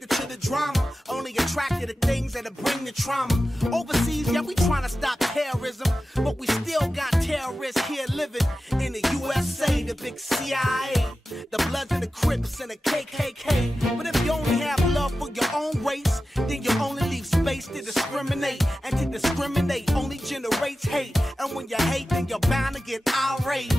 to the drama, only attracted to things that'll bring the trauma. Overseas, yeah, we trying to stop terrorism, but we still got terrorists here living in the USA, the big CIA, the Bloods and the Crips and the KKK. But if you only have love for your own race, then you only leave space to discriminate. And to discriminate only generates hate. And when you hate, then you're bound to get irate.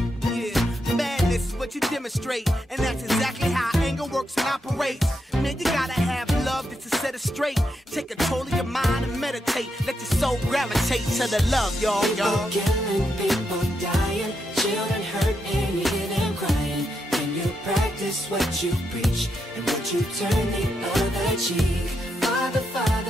What you demonstrate. And that's exactly how anger works and operates. Man, you gotta have love just to set it straight. Take control of your mind and meditate. Let your soul gravitate to the love, y'all, y'all. People killing, people dying, children hurt and you hear them crying. When you practice what you preach and would you turn the other cheek? Father, Father,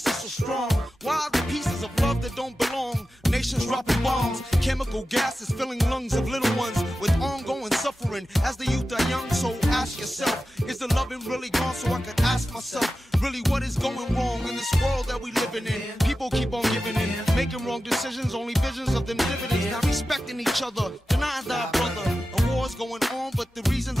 strong, why are the pieces of love that don't belong? Nations dropping bombs, chemical gases filling lungs of little ones with ongoing suffering. As the youth are young, so ask yourself, is the loving really gone? So I could ask myself, really what is going wrong in this world that we living in? People keep on giving in, making wrong decisions, only visions of them dividends. Not respecting each other, denying thy brother. A war's going on, but the reason's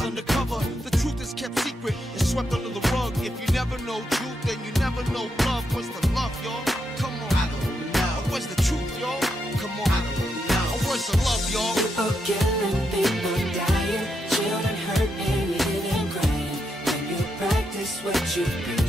undercover. The truth is kept secret, it's swept under the rug. If you never know truth, then you never know love. Where's the love, y'all? Come on. I don't know. Where's the truth, y'all? Come on. I don't know. Where's the love, y'all? People killing, people dying, children hurt and crying. When you practice what you preach,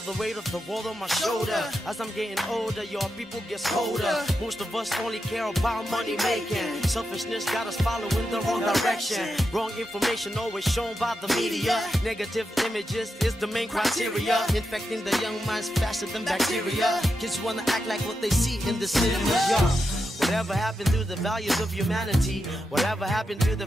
feel the weight of the world on my shoulder. As I'm getting older, your people gets colder. Most of us only care about money making. Selfishness got us following the wrong direction. Wrong information always shown by the media. Negative images is the main criteria. Infecting the young minds faster than bacteria. Kids wanna act like what they see in the cinema. Yeah. Whatever happened to the values of humanity? Whatever happened to the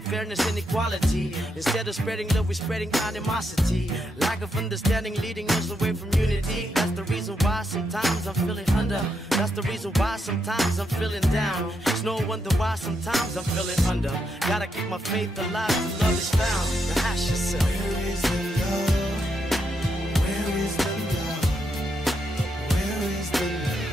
fairness and equality? Instead of spreading love, we're spreading animosity. Lack of understanding leading us away from unity. That's the reason why sometimes I'm feeling under. That's the reason why sometimes I'm feeling down. It's no wonder why sometimes I'm feeling under. Gotta keep my faith alive love is found. Ask yourself.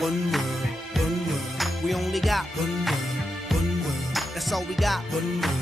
One world, one world. We only got one world, one world. That's all we got. One world,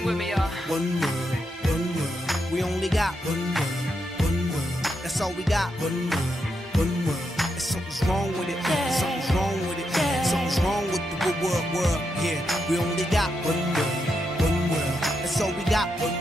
sing with me, y'all. One world, one world. We only got one world, one world. That's all we got. One world, one world. And something's wrong with it. Yeah. Something's wrong with it. Yeah. Something's wrong with the world, world. Yeah, we only got one world, one world. That's all we got. One